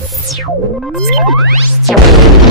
Thank you.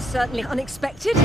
Certainly unexpected.